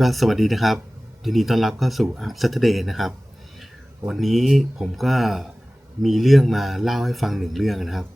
ก็สวัสดีนะครับยินดีต้อนรับเข้าสู่ Up Saturday นะครับ วันนี้ผมก็มีเรื่องมาเล่าให้ฟังหนึ่งเรื่องนะครับ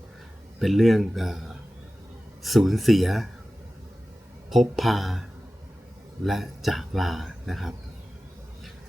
เป็นเรื่องอสูญเสีย พบพา และจากลานะครับ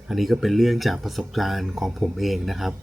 อันนี้ก็เป็นเรื่องจากประสบการณ์ของผมเองนะครับ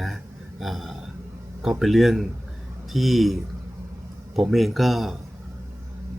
นะก็เป็นเรื่องที่ผมเองก็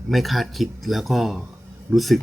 ไม่คาดคิดแล้วก็รู้สึก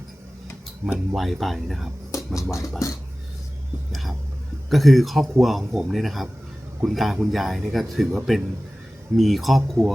มันไวไปนะครับ มันไวไปนะครับ ก็คือครอบครัวของผมเนี่ยนะครับ คุณตาคุณยายเนี่ยก็ถือว่าเป็นมีครอบครัว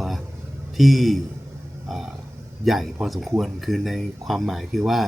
ที่ใหญ่พอสมควรคือในความหมายคือว่า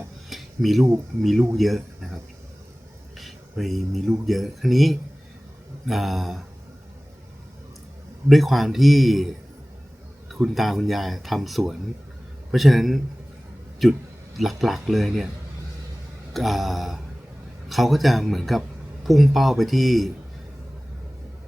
มีลูกมีลูกเยอะนะครับมีมีลูกเยอะครนี้ด้วยความที่คุณตาคุณยายทำสวน เพราะฉะนั้นจุดหลักๆเลยเนี่ย เขาก็จะเหมือนกับพุ่งเป้าไปที่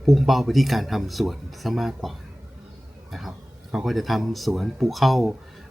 พุ่งเป้าไปที่การทำสวนซะมากกว่านะครับเขาก็จะทำสวนปลูกเข้า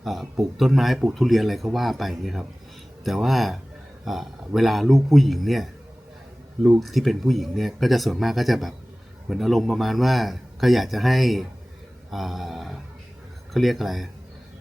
เอ่อปลูกต้นไม้ปลูกทุเรียนอะไรก็ว่าไปอย่ครับ แต่ว่าเวลาลูกผู้หญิงเนี่ยลูกที่เป็นผู้หญิงเนี่ยก็จะส่วนมากก็จะแบบเหมือนอารมณ์ประมาณว่าก็อยากจะให้เขาเรียกอะไร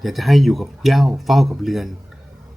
อยากจะให้อยู่กับเหย้าเฝ้ากับเรือน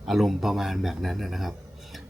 อารมณ์ประมาณแบบนั้นนะครับ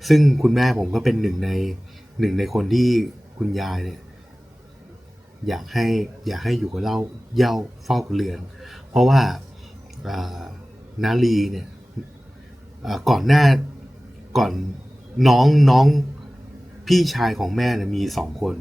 ซึ่งคุณแม่ผมก็เป็นหนึ่งในหนึ่งในคนที่คุณยายเนี่ย อยากให้อยากให้อยู่กับเราเย้าเฝ้าเรือน เพราะว่านาลีเนี่ยก่อนหน้าก่อนน้องน้องพี่ชายของแม่เนี่ยมีสองคน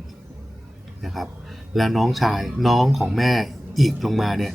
นะครับ แล้วน้องชายน้องของแม่อีกลงมาเนี่ย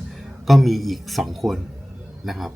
ก็มีอีกสองคนนะครับ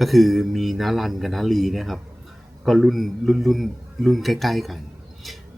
ก็คือมีนารันกับนาลีนะครับ ก็รุ่นรุ่นรุ่นรุ่นใกล้ๆกัน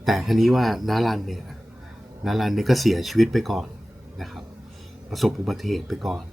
แต่ทีนี้ว่านารันเนี่ยนารันเนี่ยก็เสียชีวิตไปก่อนนะครับ ประสบอุบัติเหตุไปก่อน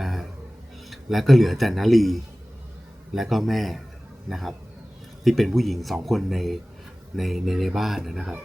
นะแล้วก็เหลือแต่นาลี และก็แม่นะครับ ที่เป็นผู้หญิงสองคนในในในในบ้านนะครับ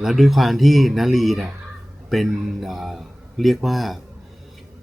แล้วด้วยความที่นาลีเนี่ยเป็นเเรียกว่า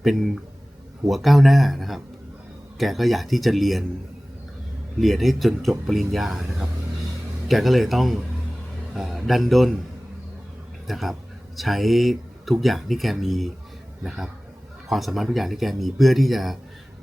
เป็นหัวก้าวหน้านะครับ แกก็อยากที่จะเรียน เรียนให้จนจบปริญญานะครับ แกก็เลยต้องอดันด้นนะครับ ใช้ทุกอย่างที่แกมีนะครับ ความสามารถทุกอย่างที่แกมีเพื่อที่จะ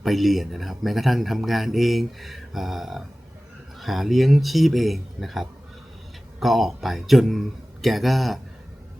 ไปเรียนนะครับ แม้กระทั่งทำงานเองออหาเลี้ยงชีพเองนะครับ ก็ออกไปจนแกก็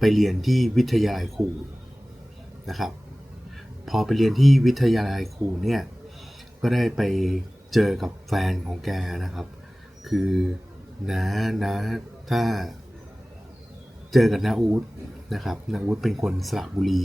ไปเรียนที่วิทยาลัยครูนะครับ พอไปเรียนที่วิทยาลัยครูเนี่ยก็ได้ไป เจอกับแฟนของแกนะครับ คือน้าน้าถ้าเจอกับนาอูดนะครับนาอูดเป็นคนสระบุรี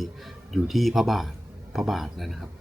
อยู่ที่พระบาทพระบาทนะครับ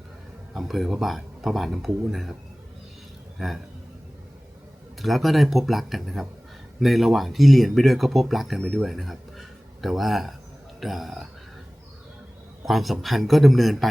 อำเภอพระบาทพระบาทน้ำพุนะครับอ่าแล้วก็ได้พบรักกันนะครับ ในระหว่างที่เรียนไปด้วยก็พบรักกันไปด้วยนะครับ แต่ว่าอ่าความสัมพันธ์ก็ดำเนินไป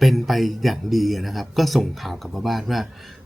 เป็นไปอย่างดีนะครับ ก็ส่งข่าวกลับมาบ้านว่า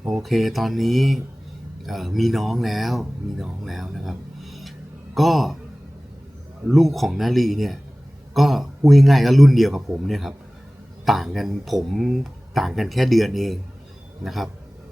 โอเคตอนนี้มีน้องแล้วมีน้องแล้วนะครับ ก็ลูกของนาลีเนี่ยก็พูดง่ายๆก็รุ่นเดียวกับผมเนี่ยครับต่างกันผมต่างกันแค่เดือนเองนะครับ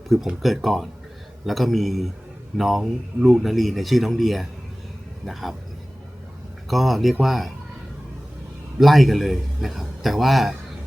คือผมเกิดก่อน แล้วก็มีน้องลูกนาลีในชื่อน้องเดียนะครับ ก็เรียกว่าไล่กันเลยนะครับ แต่ว่า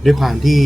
ด้วยความที่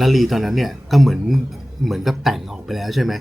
นาลีตอนนั้นเนี่ยก็เหมือน เหมือนกับแต่งออกไปแล้วใช่ไหม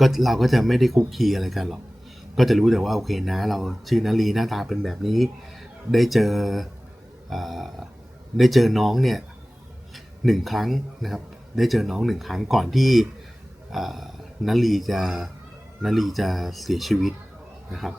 ก็เราก็จะไม่ได้คุกคีอะไรกันหรอก ก็จะรู้แต่ว่าโอเคนะ เราชื่อนาลีหน้าตาเป็นแบบนี้ ได้เจออได้เจอน้องเนี่ยหนึ่งครั้งนะครับ ได้เจอน้องหนึ่งครั้งก่อนที่นาลีจะนาลีจะเสียชีวิตนะครับ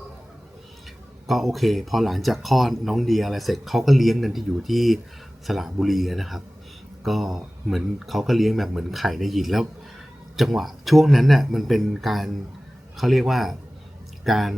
ก็โอเค พอหลังจากคลอดน้องเดียอะไรเสร็จเขาก็เลี้ยงกันที่อยู่ที่สระบุรีนะครับ ก็เหมือนเขาก็เลี้ยงแบบเหมือนไข่ในหยินแล้ว จังหวะช่วงนั้นน่ะมันเป็นการเขาเรียกว่าการ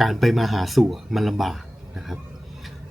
การไปมาหาสู่มันลำบากนะครับ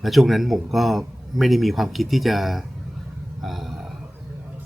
แล้วช่วงนั้นผมก็ไม่ได้มีความคิดที่จะ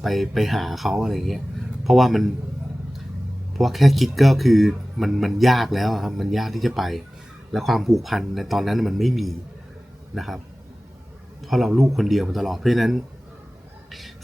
ไปไปหาเขาอะไรเงี้ย เพราะว่ามัน เพราะว่าแค่คิดก็คือมันมันยากแล้วครับ มันยากที่จะไป และความผูกพันในตอนนั้นมันไม่มีนะครับ เพราะเราลูกคนเดียวมาตลอด เพราะฉะนั้น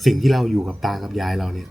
สิ่งที่เราอยู่กับตากับยายเราเนี่ย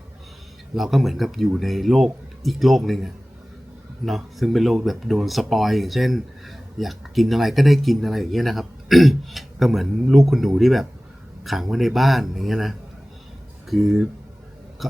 เราก็เหมือนกับอยู่ในโลกอีกโลกหนึ่งอะเนาะซึ่งเป็นโลกแบบโดนสปอยอย่างเช่น อยากกินอะไรก็ได้กินอะไรอย่างเงี้ยนะครับ ก็เหมือนลูกคุณหนูที่แบบขังไว้ในบ้านอย่างเงี้ยนะ คือ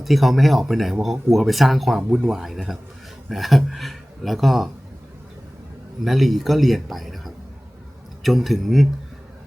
ที่เขาไม่ให้ออกไปไหนเพราะเขากลัวไปสร้างความวุ่นวายนะครับนะแล้วก็นาลีก็เรียนไปนะครับ จนถึง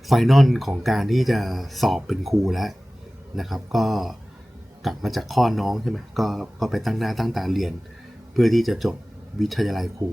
ไฟนอลของการที่จะสอบเป็นครูแล้วนะครับ ก็ กลับมาจากข้อน้องใช่ไหมก็ก็ไปตั้งหน้าตั้งตาเรียน เพื่อที่จะจบวิทยาลัยครู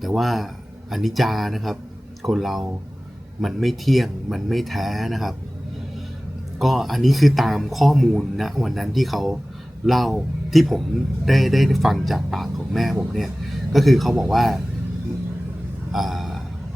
แต่ว่าอนิจจานะครับ คนเรามันไม่เที่ยงมันไม่แท้นะครับ ก็อันนี้คือตามข้อมูลณวันนั้นที่เขาเล่าที่ผมได้ได้ฟังจากปากของแม่ผมเนี่ยก็คือเขาบอกว่า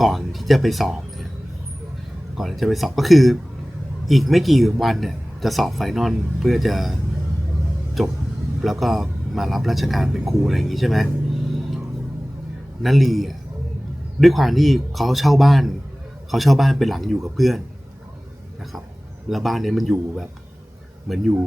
ก่อนที่จะไปสอบเนี่ยก่อนจะไปสอบก็คืออีกไม่กี่วันเนี่ย จะสอบไฟนอลเพื่อจะจบแล้วก็มารับราชการเป็นครูอะไรอย่างนี้ใช่ไหมนันลีอะด้วยความที่เขาเช่าบ้าน เขาเช่าบ้านเป็นหลังอยู่กับเพื่อนนะครับ แล้วบ้านเนี้ยมันอยู่แบบ เหมือนอยู่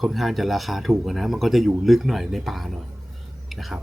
ค่อนข้างจะราคาถูกนะ มันก็จะอยู่ลึกหน่อยในป่าหน่อยนะครับ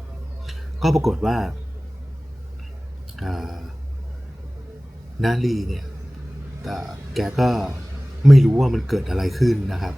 ก็ปรากฏว่าอ่านาลีเนี่ยแต่แกก็ ไม่รู้ว่ามันเกิดอะไรขึ้นนะครับ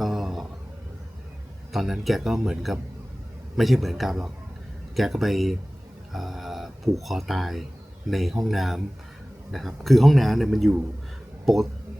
ก็ ตอนนั้นแกก็เหมือนกับ ไม่ใช่เหมือนกับหรอก แกก็ไปผูกคอตายในห้องน้ำนะครับ คือห้องน้ำเนี่ยมันอยู่โปร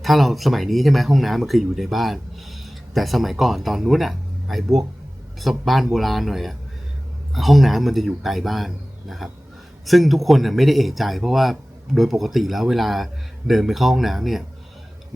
ถ้าเราสมัยนี้ใช่ไหมห้องน้ำมันคืออยู่ในบ้าน แต่สมัยก่อนตอนนู้นอะไอ้พวกบ้านโบราณหน่อยอะห้องน้ำมันจะอยู่ไกลบ้านนะครับ ซึ่งทุกคนน่ะไม่ได้เอะใจ เพราะว่าโดยปกติแล้วเวลาเดินไปเข้าห้องน้ำเนี่ย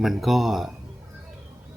มันก็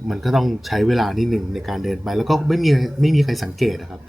มันก็ต้องใช้เวลานิดหนึ่งในการเดินไป แล้วก็ไม่มีไม่มีใครสังเกตนะครับ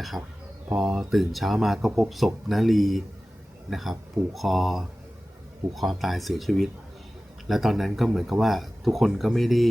นะครับ พอตื่นเช้ามาก็พบศพนาลีนะครับผูกคอผูกคอตายเสียชีวิต แล้วตอนนั้นก็เหมือนกับว่าทุกคนก็ไม่ได้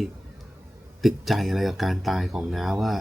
ติดใจอะไรกับการตายของน้าว่า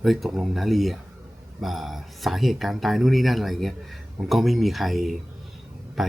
เฮ้ยตกลงนาลีอะสาเหตุการตายนู่นนี่นั่นอะไรเงี้ยมันก็ไม่มีใครไป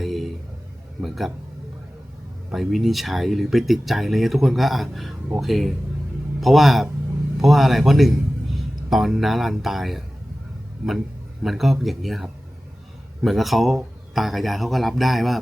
เหมือนกับ ไปวินิจฉัยหรือไปติดใจอะไรเงี้ยทุกคนก็อะโอเค เพราะว่าเพราะว่าอะไรเพราะหนึ่งตอนน้ารันตายอะมันมันก็อย่างเงี้ยครับ เหมือนกับเขาตากับยายเขาก็รับได้ว่า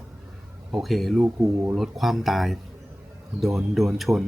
โอเค ลูกกูลดความตาย โดนโดนชน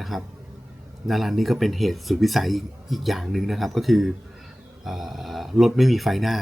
นะครับนารันนี่ก็เป็นเหตุสุดวิสัยอีกอีกอย่างหนึ่งนะครับ ก็คือเออรถไม่มีไฟหน้า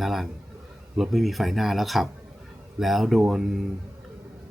นารันรถไม่มีไฟหน้าแล้วขับ แล้วโดน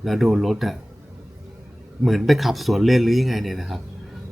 แล้วโดนรถอะเหมือนไปขับสวนเลนหรือยังไงเนี่ยนะครับ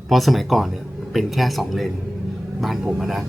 เพราะสมัยก่อนเนี่ยเป็นแค่สองเลน บ้านผมนะ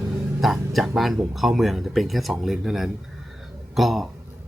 จากจากบ้านผมเข้าเมืองจะเป็นแค่สองเลนเท่านั้น ก็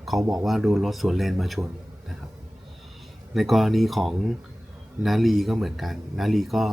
เขาบอกว่าโดนรถสวนเลนมาชนนะครับ ในกรณีของนาลีก็เหมือนกัน นาลีก็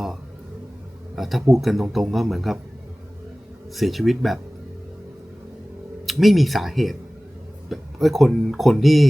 ถ้าพูดกันตรงๆก็เหมือนกับเสียชีวิตแบบ ไม่มีสาเหตุแบบคนคนที่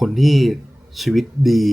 คนที่ ชีวิตดี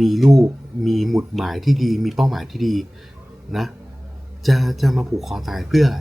มีลูก มีหมุดหมายที่ดี มีเป้าหมายที่ดีนะ จะจะมาผูกคอตายเพื่ออะไร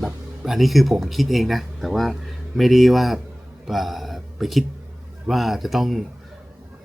แบบอันนี้คือผมคิดเองนะ แต่ว่าไม่ได้ว่าไปคิดว่าจะต้อง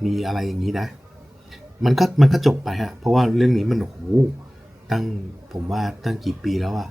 มีอะไรอย่างนี้นะ มันก็มันก็จบไปฮะ เพราะว่าเรื่องนี้มันโอ้โหตั้งผมว่าตั้งกี่ปีแล้วอะ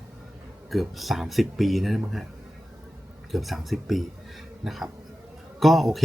เกือบสามสิบปีนะมั้งฮะ เกือบสามสิบปีนะครับ ก็โอเค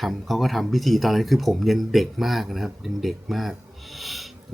ทำเขาก็ทำพิธีตอนนั้นคือผมยังเด็กมากนะครับ ยังเด็กมาก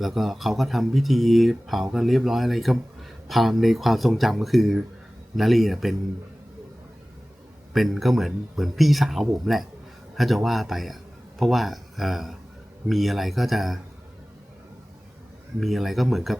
แล้วก็เขาก็ทำพิธีเผากันเรียบร้อยอะไรก็พามในความทรงจำก็คือนาลีเนี่ยเป็น เป็นก็เหมือนเหมือนพี่สาวผมแหละ ถ้าจะว่าไปอะ เพราะว่าเออมีอะไรก็จะ มีอะไรก็เหมือนกับ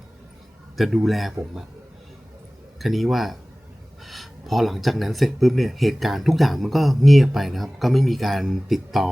จะดูแลผมอะคันนี้ว่า พอหลังจากนั้นเสร็จปุ๊บเนี่ยเหตุการณ์ทุกอย่างมันก็เงียบไปนะครับ ก็ไม่มีการติดต่อ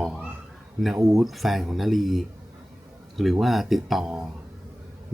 นาอูดแฟนของนาลีหรือว่าติดต่อ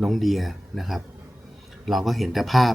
น้องเดียนะครับ เราก็เห็นแต่ภาพ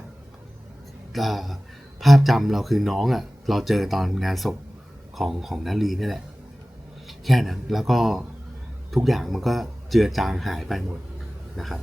ภาพจำเราคือน้องอะ่ะเราเจอตอนงานศพของของนาลีนี่แหละ แค่นั้นแล้วก็ทุกอย่างมันก็เจือจางหายไปหมดนะครับ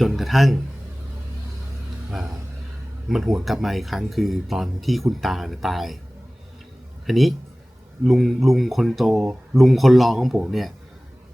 จนกระทั่งอ่า มันหวนกลับมาอีกครั้งคือตอนที่คุณตาเนี่ยตายทีนี้ลุงลุงคนโต ลุงคนรองของผมเนี่ย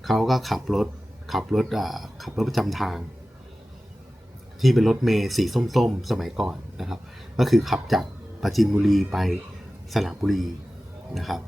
เขาก็ขับรถขับรถอ่าขับรถประจำทาง ที่เป็นรถเมล์สีส้มๆสมัยก่อนนะครับ ก็คือขับจากปราจีนบุรีไปสระบุรีนะครับ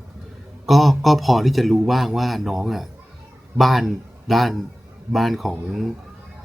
ก็ก็พอที่จะรู้บ้างว่าน้องอะบ้านด้านบ้านของ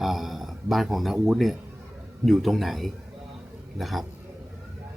อาบ้านของนาอูดเนี่ยอยู่ตรงไหน นะครับ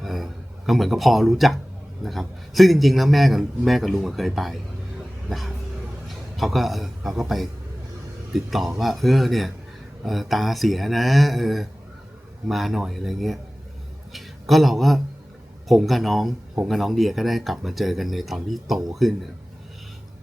เออก็เหมือนกับพอรู้จักนะครับ ซึ่งจริงๆแล้วแม่กับแม่กับลุงอะเคยไปนะครับเขาก็เออเขาก็ไปติดต่อว่า เออเนี่ยเออตาเสียนะ เออ มาหน่อยอะไรเงี้ย ก็เราก็ผมกับน้อง ผมกับน้องเดียก็ได้กลับมาเจอกันในตอนที่โตขึ้น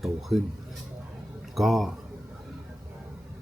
โตขึ้น ก็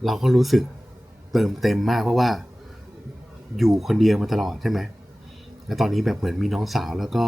เราก็รู้สึกเติมเต็มมากเพราะว่า อยู่คนเดียวมาตลอดใช่ไหม แล้วตอนนี้แบบเหมือนมีน้องสาวแล้วก็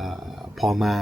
อพอมา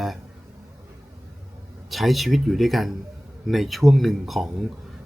ใช้ชีวิตอยู่ด้วยกันในช่วงหนึ่งของ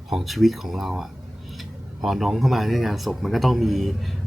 ของชีวิตของเราอะ่ะพอน้องเข้ามาในงานศพมันก็ต้องมี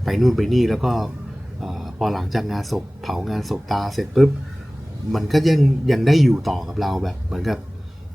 ไปนู่นไปนี่แล้วก็พอหลังจากงานศพเผางานศพตาเสร็จปุ๊บมันก็ยังยังได้อยู่ต่อกับเราแบบ เหมือนกับ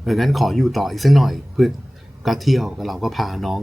เอองั้นขออยู่ต่ออีกสักหน่อยเพื่อก็เที่ยวเราก็พาน้อง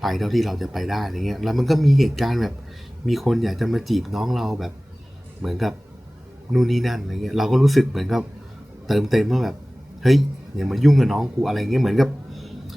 ไปเท่าที่เราจะไปได้อะไรเงี้ยแล้วมันก็มีเหตุการณ์แบบ มีคนอยากจะมาจีบน้องเราแบบ เหมือนกับนู่นนี่นั่นอะไรเงี้ยเราก็รู้สึกเหมือนกับเติมเต็มว่าแบบเฮ้ยอย่ามายุ่งกับน้องกูอะไรเงี้ยเหมือนกับ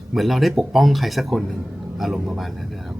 เหมือนเราได้ปกป้องใครสักคนหนึ่งอารมณ์ประมาณนั้นนะครับ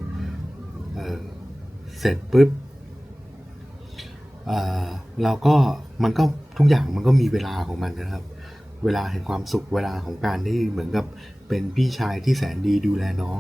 เออเสร็จปุ๊บเออเราก็มันก็ทุกอย่างมันก็มีเวลาของมันนะครับ เวลาแห่งความสุขเวลาของการที่เหมือนกับเป็นพี่ชายที่แสนดีดูแลน้อง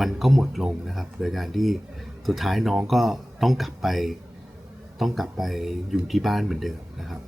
มันก็หมดลงนะครับ โดยการที่ สุดท้ายน้องก็ต้องกลับไป ต้องกลับไปอยู่ที่บ้านเหมือนเดิมนะครับ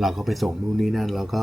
เราก็ไปส่งนู่นนี่นั่น แล้วก็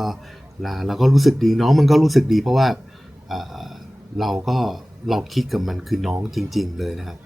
ลาเราก็รู้สึกดีน้องมันก็รู้สึกดี เพราะว่าเราก็เราคิดกับมันคือน้องจริง ๆ เลยนะครับ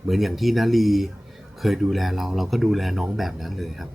เหมือนอย่างที่นาลีเคยดูแลเรา เราก็ดูแลน้องแบบนั้นเลยครับ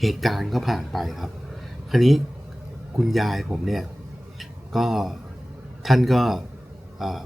เหตุการณ์ก็ผ่านไปครับ คราวนี้คุณยายผมเนี่ยก็ท่านก็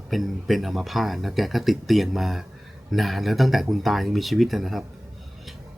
เป็นเป็นอัมพาตนะแกก็ติดเตียงมานานแล้วตั้งแต่คุณตายังมีชีวิตนะครับ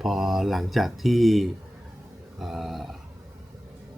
พอหลังจากที่อ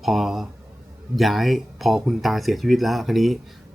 พอย้ายพอคุณตาเสียชีวิตแล้วคราวนี้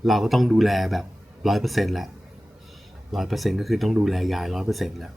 เราก็ต้องดูแลแบบร้อยเปอร์เซ็นต์แล้วร้อยเปอร์เซ็นต์ก็คือต้องดูแลยายร้อยเปอร์เซ็นต์แล้ว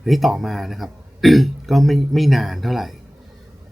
ทีนี้ต่อมานะครับ ก็ไม่ไม่นานเท่าไหร่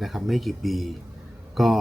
นะครับ ไม่กี่ปีก็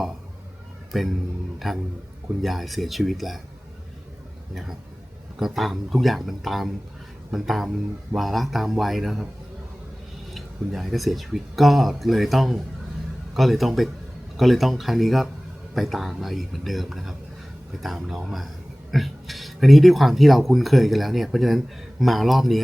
เป็นทางคุณยายเสียชีวิตแล้ว นะครับ ก็ตามทุกอย่างมันตาม มันตามวาระตามวัยนะครับ คุณยายก็เสียชีวิตก็เลยต้อง ก็เลยต้องไปก็เลยต้องครั้งนี้ก็ไปตามมาอีกเหมือนเดิมนะครับ ไปตามน้องมาอันนี้ด้วยความที่เราคุ้นเคยกันแล้วเนี่ย เพราะฉะนั้นมารอบนี้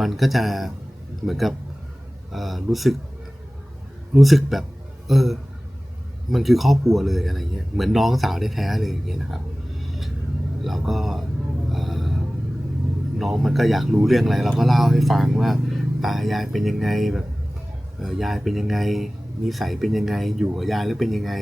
มันก็จะเหมือนกับรู้สึกรู้สึกแบบ เออ มันคือครอบครัวเลยอะไรเงี้ยเหมือนน้องสาวแท้ๆเลยอย่างเงี้ยนะครับ เราก็น้องมันก็อยากรู้เรื่องอะไร เราก็เล่าให้ฟังว่า ตายายเป็นยังไงแบบยายเป็นยังไงนิสัยเป็นยังไง อยู่กับยายแล้วเป็นยังไง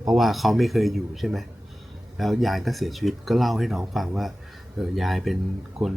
เพราะว่าเขาไม่เคยอยู่ใช่ไหมแล้วยายก็เสียชีวิตก็เล่าให้น้องฟังว่าเออยายเป็นคน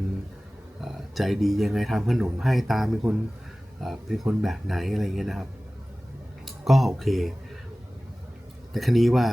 ใจดียังไงทำขนมให้ตาเป็นคนเป็นคนแบบไหนอะไรเงี้ยนะครับ ก็โอเค แต่ครนี้ว่า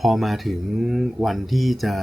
พอมาถึงวันที่จะ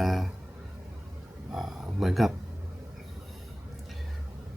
เหมือนกับ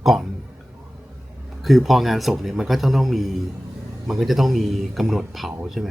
ก่อน คือพองานศพเนี่ยมันก็ต้องต้องมี มันก็จะต้องมีกำหนดเผาใช่ไหม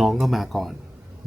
น้องก็มาก่อน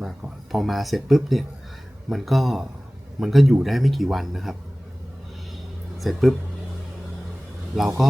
มาก่อน พอมาเสร็จปุ๊บเนี่ย มันก็มันก็อยู่ได้ไม่กี่วันนะครับ เสร็จปุ๊บ เราก็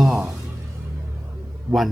วัน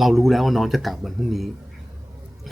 เรารู้แล้วว่าน้องจะกลับวันพรุ่งนี้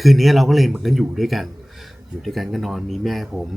คืนนี้เราก็เลยเหมือนกันอยู่ด้วยกัน อยู่ด้วยกันก็นอนมีแม่ผม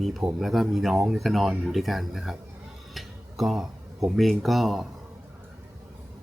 มีผมแล้วก็มีน้องก็นอนอยู่ด้วยกันนะครับ ก็ผมเองก็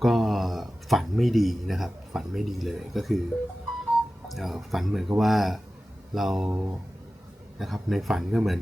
ก็ฝันไม่ดีนะครับ ฝันไม่ดีเลยก็คือเออฝันเหมือนกับว่าเรานะครับในฝันก็เหมือน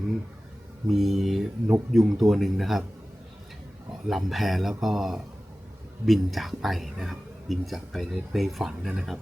มีนกยุงตัวหนึ่งนะครับลำแพนแล้วก็บินจากไปนะครับ บินจากไปในในฝันนะครับ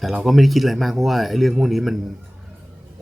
แต่เราก็ไม่ได้คิดอะไรมากเพราะว่าไอ้เรื่องพวกนี้มัน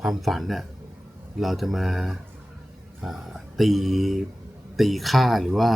ความฝันน่ะเราจะมาตีตีค่าหรือว่า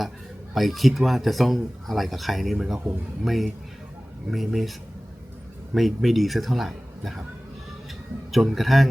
ไปคิดว่าจะต้องอะไรกับใครนี่มันก็คงไม่ไม่ไม่ไม่ไม่ดีสักเท่าไหร่นะครับ จนกระทั่ง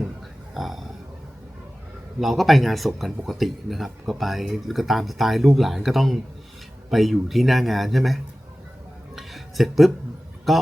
เราก็ไปงานศพกันปกตินะครับ ก็ไปก็ตามสไตล์ลูกหลานก็ต้องไปอยู่ที่หน้างานใช่ไหมเสร็จปุ๊บก็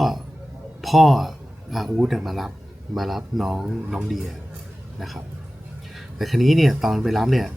พ่อ อาอูดมารับมารับน้องน้องเดียนะครับ แต่คราวนี้เนี่ยตอนไปรับเนี่ย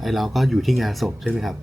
ไอเราก็อยู่ที่งานศพใช่ไหมครับ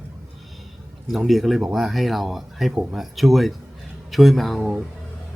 น้องเดียก็เลยบอกว่าให้เราให้ผมอะช่วยช่วยมาเอา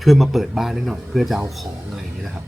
ช่วยมาเปิดบ้านนิดหน่อย เพื่อจะเอาของอะไรอย่างเงี้ยนะครับ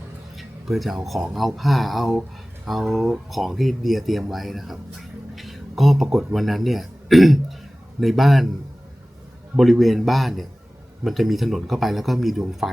เพื่อจะเอาของเอาผ้าเอาเอาของที่เดียเตรียมไว้นะครับ ก็ปรากฏวันนั้นเนี่ยในบ้านบริเวณบ้านเนี่ย มันจะมีถนนเข้าไปแล้วก็มีดวงไฟ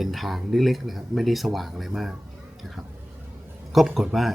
เป็นทางเล็กๆนะครับไม่ได้สว่างอะไรมากนะครับ ก็ปรากฏว่า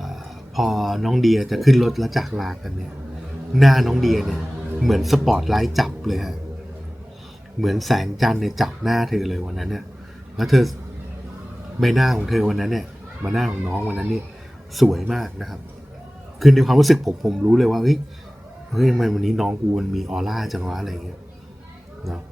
อพอน้องเดียจะขึ้นรถแล้วจากลากันเนี่ย หน้าน้องเดียเนี่ย เหมือนสปอตไลท์จับเลยฮะเหมือนแสงจันทร์เนี่ยจับหน้าเธอเลยวันนั้นเนี่ยแล้วเธอใบหน้าของเธอวันนั้นเนี่ยมาหน้าของน้องวันนั้นเนี่ยสวยมากนะครับ คือในความรู้สึกผมผมรู้เลยว่าเฮ้ยเฮ้ยทำไมวันนี้น้องกูมันมีออร่าจังวะอะไรอย่างเงี้ยเนาะ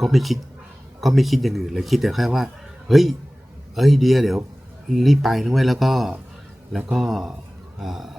ก็ไม่คิด ก็ไม่คิดอย่างอื่นเลยคิดแต่แค่ว่า เฮ้ย เอ้ยเดียเดี๋ยวรีบไปนะเว้ยแล้วก็แล้วก็อ่า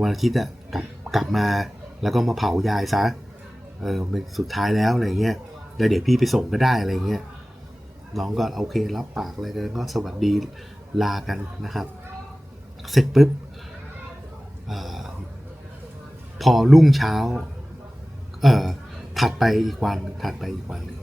วันอาทิตย์อะกลับกลับมาแล้วก็มาเผายายซะเออเป็นสุดท้ายแล้วอะไรเงี้ยแล้วเดี๋ยวพี่ไปส่งก็ได้อะไรเงี้ยน้องก็โอเครับปากอะไรกันก็สวัสดีลากันนะครับ เสร็จปุ๊บอพอรุ่งเช้า เอ่อถัดไปอีกวันถัดไปอีกวันหนึ่ง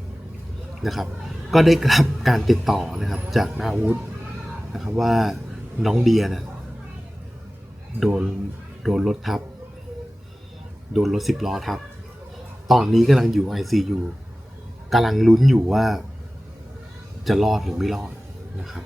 นะครับ ก็ได้รับการติดต่อนะครับจากนาวุธนะครับว่าน้องเดียนะโดนโดนรถทับ โดนรถสิบล้อทับ ตอนนี้กำลังอยู่ ICU กำลังลุ้นอยู่ว่าจะรอดหรือไม่รอดนะครับ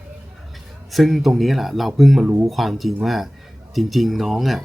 ซึ่งตรงนี้แหละเราเพิ่งมารู้ความจริงว่าจริง ๆ น้องอะ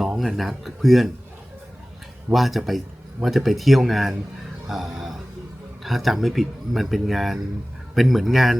น้องอะนัดเพื่อน ว่าจะไปว่าจะไปเที่ยวงานอ ถ้าจำไม่ผิดมันเป็นงานเป็นเหมือนงาน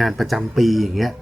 งานประจำปีอย่างเงี้ย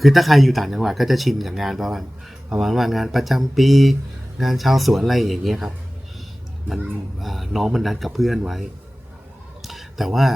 คือถ้าใครอยู่ต่างจังหวัดก็จะชินกับงานประมาณประมาณว่างานประจำปี งานชาวสวนอะไรอย่างเงี้ยครับ มันน้องมันนัดกับเพื่อนไว้ แต่ว่า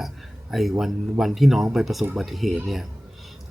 ไอ้วันวันที่น้องไปประสบอุบัติเหตุเนี่ย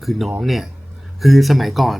คือน้องเนี่ย คือสมัยก่อน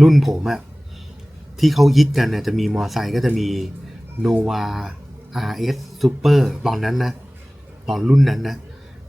รุ่นผมอะที่เขาฮิตกันเนี่ยจะมีมอไซค์ก็จะมี Nova RS Super ตอนนั้นนะ ตอนรุ่นนั้นนะ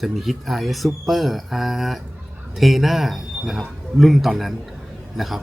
จะมีฮิต RS Super R t e n a นานะครับ รุ่นตอนนั้นนะครับ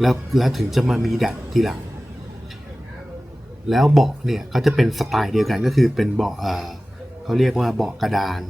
แล้วแล้วถึงจะมามีแดดทีหลัง แล้วเบาะเนี่ยก็จะเป็นสไตล์เดียวกันก็คือเป็นเบาะเออเขาเรียกว่าเบาะกระดาน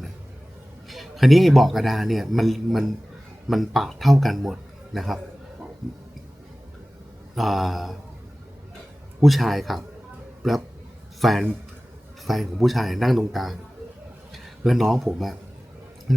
คราวนี้ไอ้เบาะกระดานเนี่ยมันมันมันปาดเท่ากันหมดนะครับผู้ชายครับ แล้วแฟนแฟนของผู้ชายนั่งตรงกลาง แล้วน้องผมอะ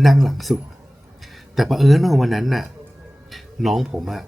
นั่งหลังสุด แต่ประเอิญว่าวันนั้นน่ะ น้องผมอะ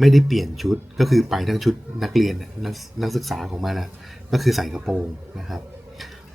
ไม่ได้เปลี่ยนชุดก็คือไปทั้งชุดนักเรียนนักนักศึกษาของมันอะก็คือใส่กระโปรงนะครับ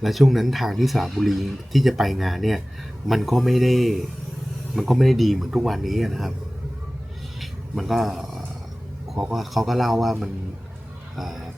และช่วงนั้นทางที่สระบุรีที่จะไปงานเนี่ย มันก็ไม่ได้ มันก็ไม่ได้ดีเหมือนทุกวันนี้นะครับ มันก็เขาก็เขาก็เล่าว่ามัน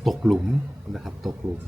ตกหลุมนะครับ ตกหลุม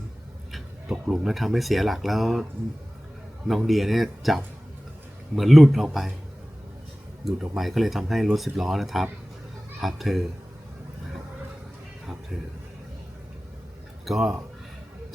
ตกหลุมแล้วทำให้เสียหลักแล้ว น้องเดียเนี่ยจับเหมือนหลุดออกไป หลุดออกไปก็เลยทำให้รถสิบล้อนะทับทับเธอพับทับเธอ ก็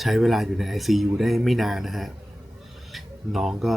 ใช้เวลาอยู่ใน ICU ได้ไม่นานนะฮะ น้องก็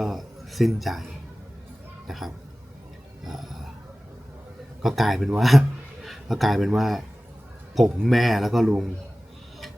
สิ้นใจนะครับก็กลายเป็นว่า ก็กลายเป็นว่า ผมแม่แล้วก็ลุง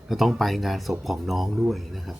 ก็ต้องไปงานศพของน้องด้วยนะครับ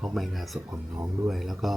ต้องไปงานศพของน้องด้วย แล้วก็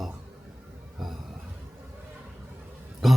ก็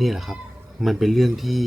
นี่แหละครับ มันเป็นเรื่องที่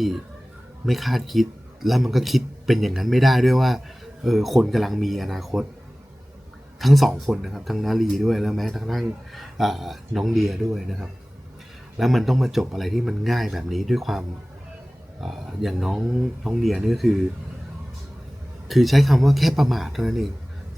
ไม่คาดคิด แล้วมันก็คิดเป็นอย่างนั้นไม่ได้ด้วยว่า เออ คนกำลังมีอนาคต ทั้งสองคนนะครับ ทั้งนาลีด้วยแล้วแม้ทั่งอ่าน้องเดียด้วยนะครับ แล้วมันต้องมาจบอะไรที่มันง่ายแบบนี้ด้วยความออย่างน้องน้องเดียนี่ก็คือ คือใช้คำว่าแค่ประมาทเท่านั้นเอง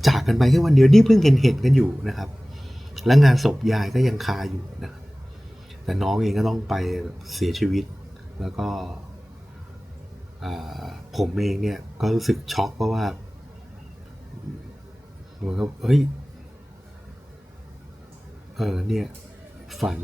จากกันไปแค่วันเดียวนี่เพิ่งเห็นเห็นกันอยู่นะครับ และงานศพยายก็ยังคาอยู่นะครับแต่น้องเองก็ต้องไปเสียชีวิต แล้วก็ผมเองเนี่ยก็รู้สึกช็อกเพราะว่าเหมือนกับเฮ้ยเออเนี่ยฝัน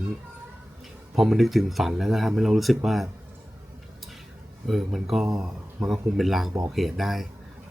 พอมันนึกถึงฝันแล้วก็ทำให้เรารู้สึกว่า เออมันก็มันก็คงเป็นลางบอกเหตุได้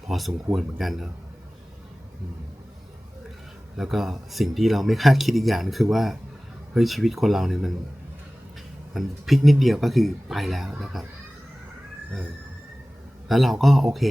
พอสมควรเหมือนกันเนาะ แล้วก็สิ่งที่เราไม่คาดคิดอีกอย่างคือว่าเฮ้ยชีวิตคนเราเนี่ยมัน มันพลิกนิดเดียวก็คือไปแล้วนะครับเออแล้วเราก็โอเค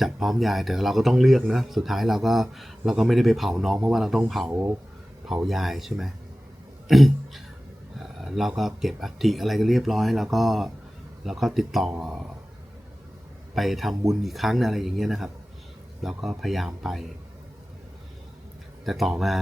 จัดพร้อมยายแต่เราก็ต้องเลือกนะสุดท้ายเราก็เราก็ไม่ได้ไปเผาน้องเพราะว่าเราต้องเผาเผายายใช่ไหมเอ่อเราก็เก็บอัฐิอะไรก็เรียบร้อย แล้วก็แล้วก็ติดต่อ ไปทำบุญอีกครั้งอะไรอย่างเงี้ยนะครับ เราก็พยายามไป แต่ต่อมา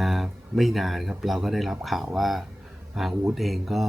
ไม่นานครับเราก็ได้รับข่าวว่าอาอูดเองก็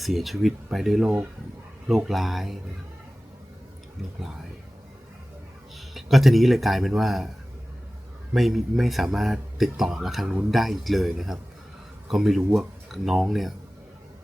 เสียชีวิตไปด้วยโรคโรคร้ายนะโรคร้าย ก็ทีนี้เลยกลายเป็นว่าไม่ไม่สามารถติดต่อกับทางนู้นได้อีกเลยนะครับ ก็ไม่รู้ว่าน้องเนี่ย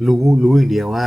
รู้รู้อย่างเดียวว่า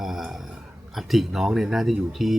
อ่าอัฐิน้องเนี่ยน่าจะอยู่ที่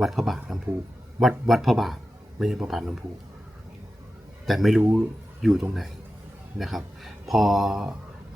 วัดพระบาทน้ำพุวัดวัดพระบาทไม่ใช่พระบาทน้ำพุ แต่ไม่รู้อยู่ตรงไหนนะครับ พอ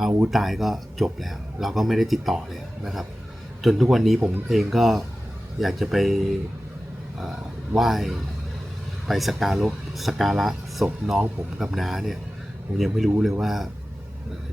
อาวุธตายก็จบแล้ว เราก็ไม่ได้ติดต่อเลยนะครับ จนทุกวันนี้ผมเองก็อยากจะไปไหว้ไปสกการะสกการะศพน้องผมกับน้าเนี่ยผมยังไม่รู้เลยว่า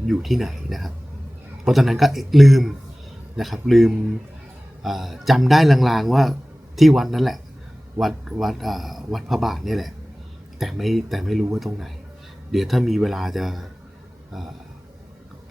อยู่ที่ไหนนะครับ เพราะตอนนั้นก็ลืมนะครับลืมจำได้ลางๆว่าที่วัดนั่นแหละ วัดวัดวัดพระบาทนี่แหละ แต่ไม่แต่ไม่รู้ว่าตรงไหน เดี๋ยวถ้ามีเวลาจะ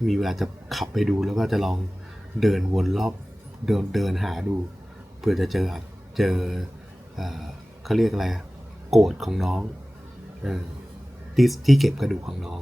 มีเวลาจะขับไปดูแล้วก็จะลองเดินวนรอบเดินเดินหาดูเพื่อจะเจอเจอเขาเรียกอะไรอะโกรธของน้องออที่ที่เก็บกระดูกของน้อง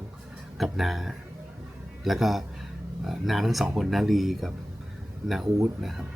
กับนา แล้วก็นาทั้งสองคนนาลีกับนาอูดนะครับ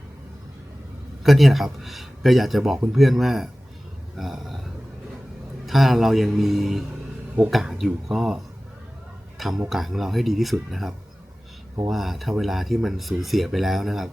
ก็เนี่ยแหละครับ ก็อยากจะบอกเพื่อนๆว่า ถ้าเรายังมีโอกาสอยู่ก็ทำโอกาสของเราให้ดีที่สุดนะครับ เพราะว่าถ้าเวลาที่มันสูญเสียไปแล้วนะครับ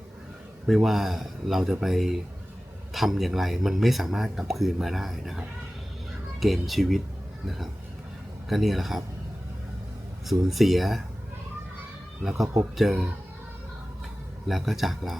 ไม่ว่าเราจะไปทำอย่างไร มันไม่สามารถกลับคืนมาได้นะครับ เกมชีวิตนะครับ ก็เนี่ยแหละครับ สูญเสีย แล้วก็พบเจอ แล้วก็จากลา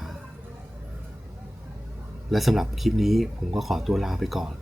และสำหรับคลิปนี้ผมก็ขอตัวลาไปก่อน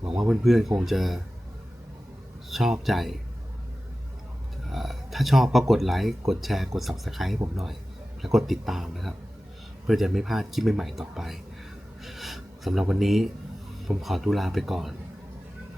หวังว่าเพื่อนๆคงจะชอบใจ ถ้าชอบก็กดไลค์กดแชร์กด Subscribe ให้ผมหน่อย แล้วกดติดตามนะครับ เพื่อจะไม่พลาดคลิปใหม่ๆต่อไปสำหรับวันนี้ผมขอตัวลาไปก่อน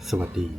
สวัสดี